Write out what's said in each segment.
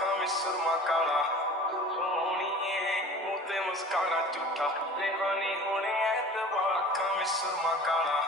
ਅੱਖਾਂ ਵਿੱਚ ਸੁਰਮਾ ਕਾਲਾ। ਸੋਹਣੀਏ ਮੂੰਹ ਤੇ ਮੁਸਕਾਰਾ ਝੂਠਾ। ਰਹਿਾਨੀ ਹੋਣੇ ਐਤਵਾਰ ਅੱਖਾਂ ਵਿੱਚ ਸੁਰਮਾ ਕਾਲਾ।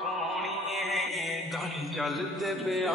ਸੋਹਣੀਏ ਗਾਣੀ ਚੱਲਦੇ ਪਿਆ।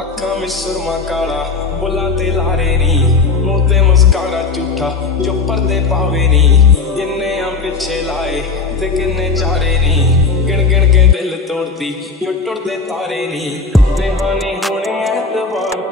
ਅੱਖਾਂ ਵਿੱਚ ਸੁਰਮਾ ਕਾਲਾ, ਬੁੱਲਾਂ ਤੇ ਲਾਰੇ ਨੀ। ਮੂੰਹ ਤੇ ਮੁਸਕਾਰਾ ਝੂਠਾ, ਜੋ ਪਰਦੇ ਪਾਵੇ ਨੀ। ਕਿੰਨੇ ਆ ਪਿੱਛੇ ਲਾਏ ਤੇ ਕਿੰਨੇ ਚਾਰੇ ਨੀ। ਗਿਣ ਗਿਣ ਕੇ ਦਿਲ ਤੋੜਦੀ, ਜੋ ਟੁੱਟਦੇ ਤਾਰੇ ਨੀ। ਰਹਿਾਨੀ ਹੋਣੇ ਐਤਵਾਰ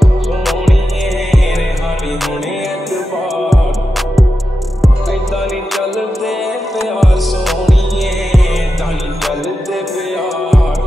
ਸੋਹਣੀਏ ਰਹਿਾਨੀ ਹੋਣੇ ਐਤਵਾਰ ਏਦਾਂ ਨਹੀਂ ਚੱਲਦੇ ਪਿਆਰ, ਸੋਹਣੀਏ, ਏਦਾਂ ਨਹੀਂ ਚੱਲਦੇ ਪਿਆਰ।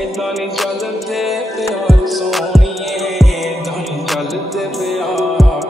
ਏਦਾਂ ਨਹੀਂ ਚੱਲਦੇ ਪਿਆਰ, ਸੋਹਣੀਏ, ਏਦਾਂ ਨਹੀਂ ਚੱਲਦੇ ਪਿਆਰ।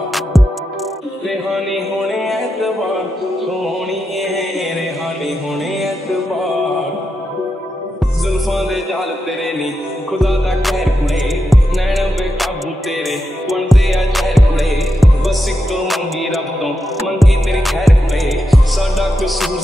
ਰਹਿਾਨੀ ਹੁਣੇ ਐਤਵਾਰ ਸੋਹਣੀਏ ਰਹਿਾਨੀ ਹੁਣੇ ਐਤਵਾਰ ਜ਼ੁਲਫਾਂ ਦੇ ਜਾਲ ਤੇਰੇ ਨੀ, ਖੁਦਾ ਦਾ ਕਹਿਰ ਕੁੜੇ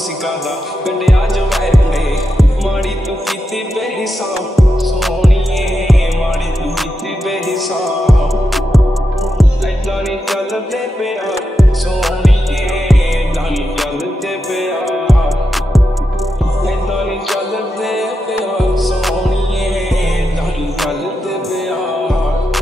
ਕਸੂਰ ਦਾ ਕਾਦਾ ਕੰਡਿਆ ਜੋ ਵੈਰ ਮਾੜੀ ਤੂੰ ਕੀਤੀ ਬੇਹਿਸਾਬ, ਸੋਹਣੀਏ, ਮਾੜੀ ਤੂੰ ਕੀਤੀ ਬੇਹਿਸਾਬ। ਏਦਾਂ ਨਹੀਂ ਚੱਲਦੇ ਪਿਆਰ ਸੋਹਣੀਏ, ਏਦਾਂ ਨਹੀਂ ਚੱਲਦੇ ਪਿਆਰ ਏਦਾਂ ਨਹੀਂ ਚੱਲਦੇ ਪਿਆਰ ਸੋਹਣੀਏ, ਏਦਾਂ ਨਹੀਂ ਚੱਲਦੇ ਪਿਆਰ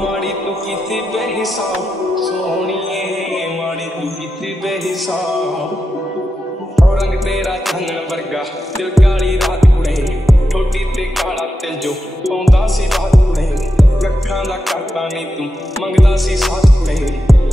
ਮਾੜੀ ਤੂੰ ਕੀਤੀ ਬੇਹਿਸਾਬ, ਸੋਹਣੀਏ, ਮਾੜੀ ਤੂੰ ਕੀਤੀ ਬੇਹਿਸਾਬ। ਰੰਗ ਤੇਰਾ ਚਾਨਣ ਵਰਗਾ। ਦਿਲ ਕਾਲੀ ਰਾਤ ਕੁੜੇ ਠੋਡੀ ਤੇ ਕਾਲਾ ਤਿਲ ਜੋ ਪਾਉਂਦਾ ਸੀ ਬਾਤ ਕੁੜੇ ਅੱਖਾਂ ਦਾ ਕਰਤਾ ਨਹੀਂ ਤੂੰ। ਮੰਗਦਾ ਸੀ ਸਾਥ ਕੁੜੇ,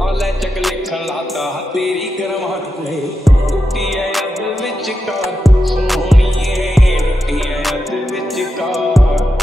ਆ ਲੈ ਚੱਕ ਲਿਖਣ ਲਾਤਾ, ਤੇਰੀ ਕਰਮਾਤ ਕੁੜੇ। ਟੁੱਟੀ ਐ ਅੱਧ ਵਿੱਚ ਕਾਰ ਸੋਹਣੀਏ ਟੁੱਟੀ ਐ ਅੱਧ ਵਿੱਚ ਕਾਰ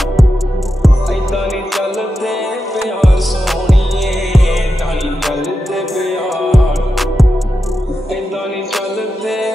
ਏਦਾਂ ਨਹੀਂ ਚੱਲਦੇ ਪਿਆਰ, ਸੋਹਣੀਏ ਏਦਾਂ ਨਹੀਂ ਚੱਲਦੇ ਪਿਆਰ। ਏਦਾਂ ਨਹੀਂ ਚੱਲਦੇ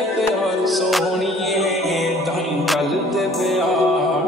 ਸੋਹਣੀਏ ਏਦਾਂ ਨਹੀਂ ਚੱਲਦੇ ਪਿਆਰ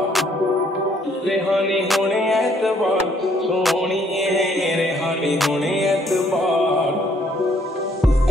ਰਹਿਾਨੀ ਹੋਣੇ ਐਤਵਾਰ, ਸੋਹਣੀਏ ਰਹਿਾਨੀ ਹੋਣੇ ਐਤਵਾਰ।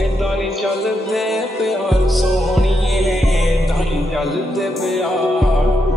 ਏਦਾਂ ਨਹੀਂ ਚੱਲਦੇ ਪਿਆਰ, ਸੋਹਣੀਏ ਏਦਾਂ ਨਹੀਂ ਚੱਲਦੇ ਪਿਆਰ